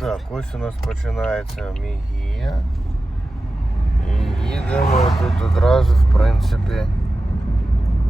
Так, ось у нас починається мігія. І їдемо тут одразу, в принципі,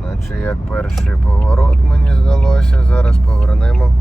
наче як перший поворот мені здалося. Зараз повернемо,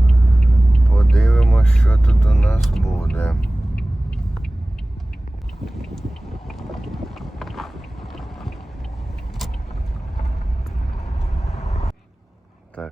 подивимося, що тут у нас.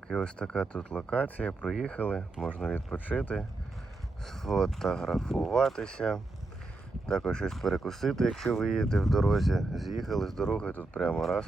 Так, і ось така тут локація. Приїхали, можна відпочити, сфотографуватися, також щось перекусити, якщо ви їдете в дорозі. З'їхали з дороги тут прямо раз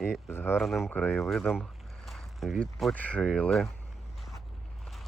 і з гарним краєвидом відпочили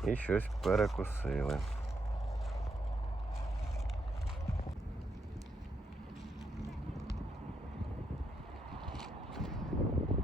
і щось перекусили.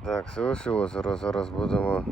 Так, це ось озеро. Зараз будемо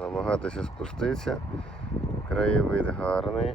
намагатися спуститися. Краєвид гарний.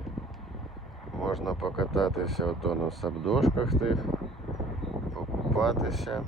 Можна покататися ото на сабдошках тих, покупатися.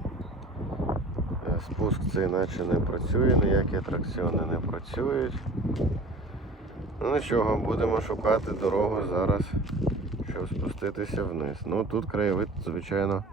Е, Спуск цей наче не працює, ніякі атракціони не працюють. Ну нічого, будемо шукати дорогу зараз, щоб спуститися вниз. Ну тут краєвид, звичайно,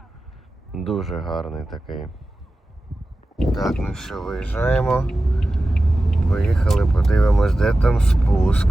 дуже гарний такий. Так, ну що, виїжджаємо. Поїхали, подивимось, де там спуск.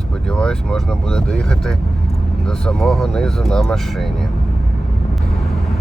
Сподіваюсь, можна буде доїхати до самого низу на машині.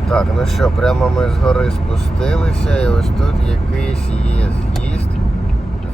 Так, ну що, прямо ми з гори спустилися і ось тут якийсь є з'їзд.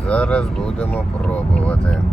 Зараз будемо пробувати.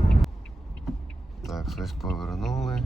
Так, щось повернули.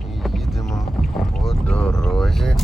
І їдемо по дорозі.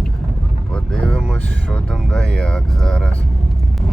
Подивимось, що там да як зараз.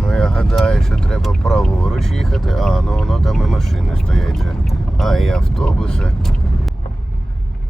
Ну я гадаю, що треба праворуч їхати. А, ну воно там і машини стоять же. А, і автобуси.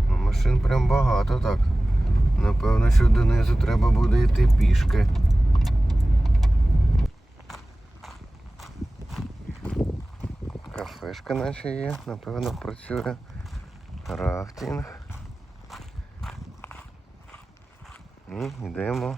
Ну, машин прям багато так. Напевно, що донизу треба буде йти пішки. Кафешка наче є, напевно працює. Рафтинг. І йдемо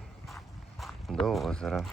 до озера.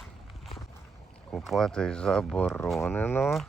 Купатись заборонено.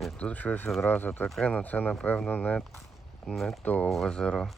І тут щось одразу таке, але це напевно не, не то озеро.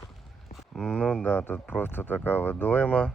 Ну да, тут просто така водойма.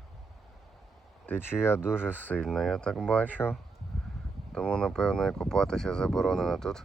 Течія дуже сильна, я так бачу. Тому напевно і купатися заборонено. Тут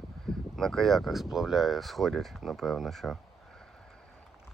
на каяках сплавляють, сходять, напевно, що.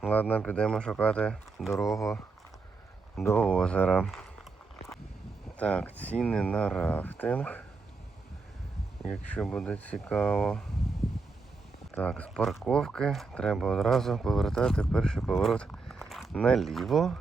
Ладно, підемо шукати дорогу до озера. Так, ціни на рафтинг. Якщо буде цікаво. Так, з парковки треба одразу повертати перший поворот наліво,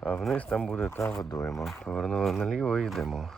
а вниз там буде та водойма. Повернули наліво і йдемо.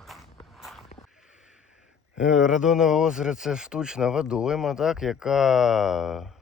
Е, Радонове озеро це штучна водойма, так, яка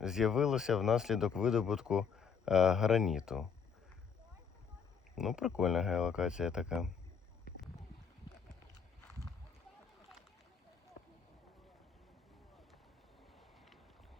з'явилася внаслідок видобутку е, граніту. Ну, прикольна геолокація така.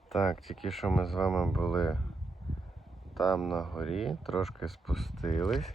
Так, тільки що ми з вами були там на горі, трошки спустились.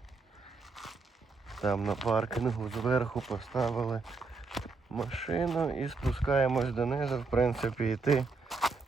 Там на паркінгу зверху поставили машину і спускаємось донизу. В принципі, йти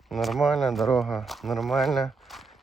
нормальна, дорога нормальна.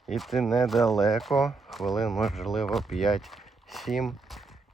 Йти недалеко, хвилин можливо 5-7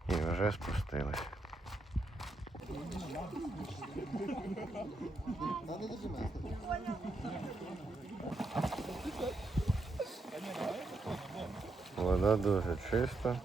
і вже спустились. Вода дуже чиста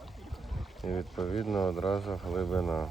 і відповідно одразу глибина.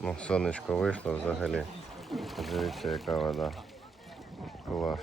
Ну, сонечко вийшло взагалі. Дивіться, яка вода. Клас.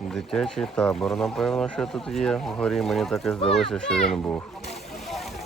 Дитячий табор, напевно, що тут є. Вгорі мені так і здалося, що він був.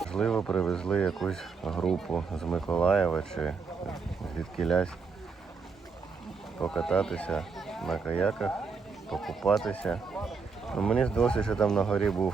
Можливо, привезли якусь групу з Миколаєва чи звідкілясь покататися на каяках, покупатися. Ну, мені здалося, що там на горі був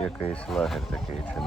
якийсь лагерь такий. Чи...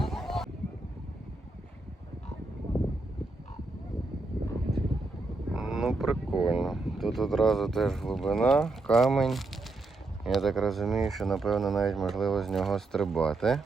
Ну, прикольно. Тут одразу теж глибина, камень. Я так розумію, що напевно навіть можливо з нього стрибати.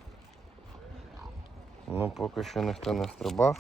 Ну поки що ніхто не стрибав.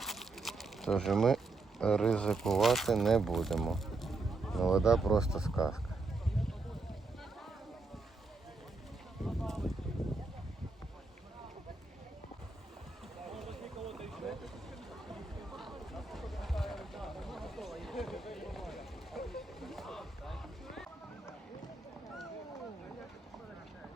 Тож ми ризикувати не будемо. Ну, вода просто сказка.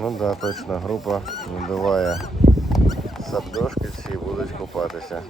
Ну да, точно, група вибиває сабдошки ці і будуть купатися.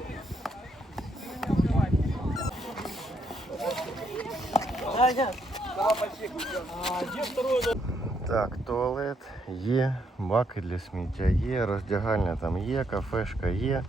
Так, туалет є, баки для сміття є, роздягальня там є, кафешка є.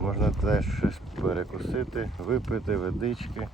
Можна теж щось перекусити, випити, водички.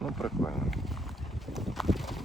Ну, прикольно.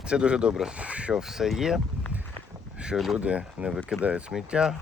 Це дуже добре, що все є, що люди не викидають сміття,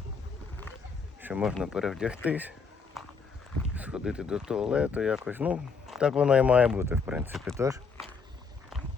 що можна перевдягтись, сходити до туалету якось. Ну, так воно і має бути, в принципі. Тож,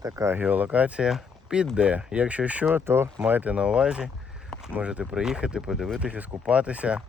така геолокація піде. Якщо що, то майте на увазі. Можете приїхати, подивитися, скупатися.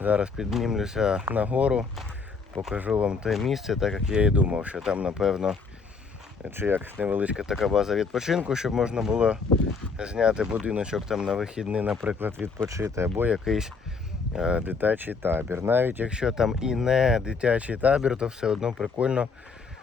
Зараз піднімлюся на гору, покажу вам те місце, так як я і думав, що там напевно чи як невеличка така база відпочинку, щоб можна було зняти будиночок там на вихідний, наприклад, відпочити, або якийсь е, дитячий табір. Навіть якщо там і не дитячий табір, то все одно прикольно,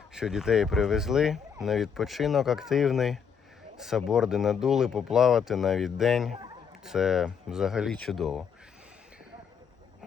що дітей привезли на відпочинок активний, саборди надули, поплавати навіть день. Це взагалі чудово.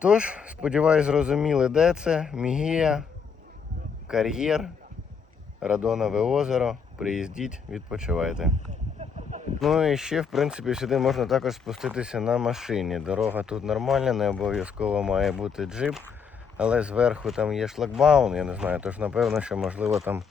Тож, сподіваюсь, зрозуміли, де це. Мігія, кар'єр, Радонове озеро. Приїздіть, відпочивайте. Ну і ще, в принципі, сюди можна також спуститися на машині. Дорога тут нормальна, не обов'язково має бути джип, але зверху там є шлагбаун, я не знаю, тож напевно, що можливо там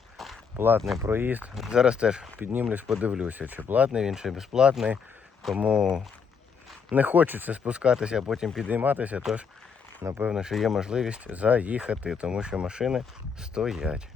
платний проїзд. Зараз теж піднімлюсь, подивлюся, чи платний він, чи безплатний. Тому не хочеться спускатися, а потім підійматися, тож напевно, що є можливість заїхати, тому що машини стоять.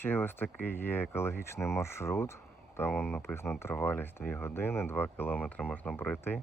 Ще ось такий є екологічний маршрут. Там вон написано тривалість 2 години, 2 кілометри можна пройти.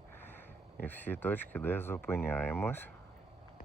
І всі точки, де зупиняємось.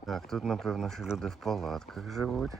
Так, тут напевно, що люди в палатках живуть.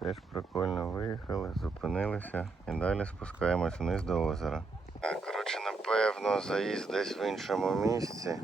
Теж прикольно виїхали, зупинилися і далі спускаємось вниз до озера. Так, коротше, напевно, заїзд десь в іншому місці.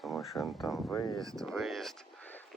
Тому що там виїзд, виїзд.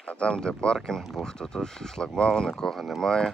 А там, де паркінг був, то тут шлагбаум, нікого немає.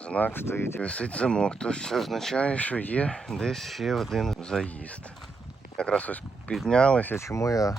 Знак стоїть, висить замок. Тож це означає, що є десь ще один заїзд. Якраз ось піднялися, чому я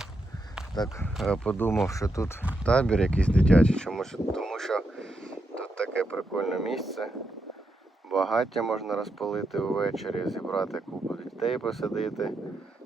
так е, подумав, що тут табір якийсь дитячий, чомусь тому що тут таке прикольне місце. Багаття можна розпалити увечері, зібрати купу дітей посадити.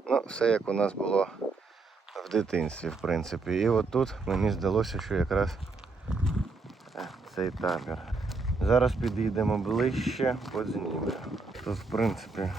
Ну, все як у нас було в дитинстві, в принципі. І от тут мені здалося, що якраз е, цей табір. Зараз підійдемо ближче, познімемо. Тут, в принципі,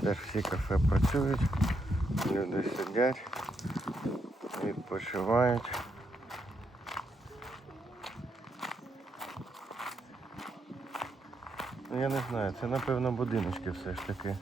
теж всі кафе працюють, люди сидять, відпочивають. Ну я не знаю, це напевно будиночки все ж таки.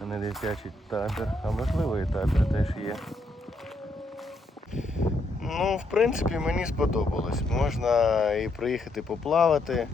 Це не дитячий табір, а можливо і табір теж є. Ну, в принципі, мені сподобалось. Можна і приїхати поплавати,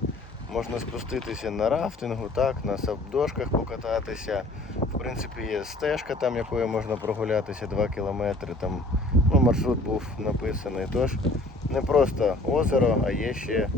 можна спуститися на рафтингу, так, на сабдошках покататися. В принципі, є стежка, там, якою можна прогулятися 2 кілометри. Там, ну, маршрут був написаний. Тож не просто озеро, а є ще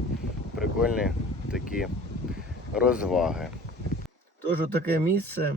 прикольні такі розваги. Тож таке місце.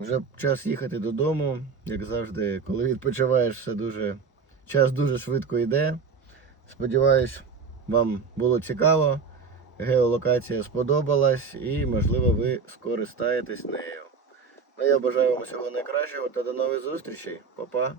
Вже час їхати додому. Як завжди, коли відпочиваєш, все дуже час дуже швидко йде. Сподіваюсь, вам було цікаво. Геолокація сподобалась і, можливо, ви скористаєтесь нею. Ну, я бажаю вам всього найкращого та до нових зустрічей. Па-па.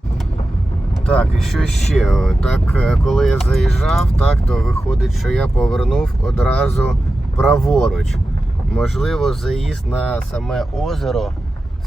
Так, і що ще? Так, е, коли я заїжджав, так, то виходить, що я повернув одразу праворуч. Можливо, заїзд на саме озеро.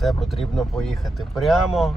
Це потрібно поїхати прямо.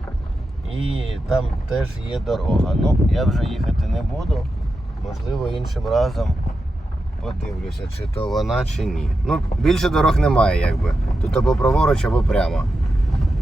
І там теж є дорога. Ну, я вже їхати не буду. Можливо, іншим разом подивлюся, чи то вона, чи ні. Ну, більше дорог немає, якби. Тут або праворуч, або прямо.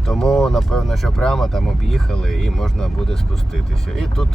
Тому, напевно, що прямо там об'їхали і можна буде спуститися. І тут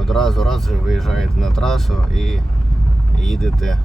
одразу раз виїжджаєте на трасу і їдете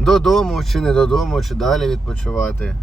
додому, чи не додому, чи далі відпочивати.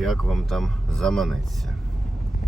Як вам там заманеться.